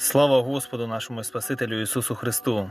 Слава Господу нашому Спасителю Ісусу Христу!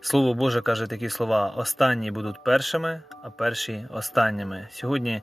Слово Боже каже такі слова: останні будуть першими, а перші останніми. Сьогодні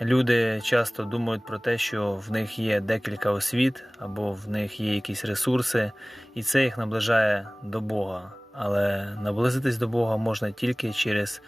люди часто думають про те, що в них є декілька освіт або в них є якісь ресурси, і це їх наближає до Бога. Але наблизитись до Бога можна тільки через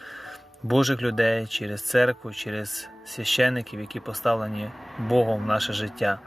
Божих людей, через церкву, через священників, які поставлені Богом в наше життя.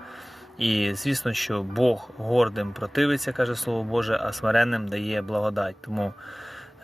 І звісно, що Бог гордим противиться, каже Слово Боже, а смиренним дає благодать. Тому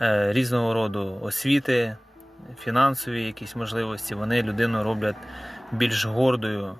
е, різного роду освіти, фінансові якісь можливості, вони людину роблять більш гордою.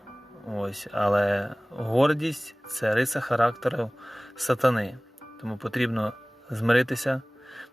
Ось, але гордість це риса характеру сатани. Тому потрібно змиритися,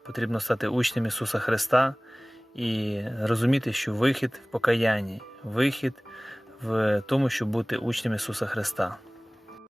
потрібно стати учнем Ісуса Христа і розуміти, що вихід в покаянні, вихід в тому, щоб бути учнем Ісуса Христа.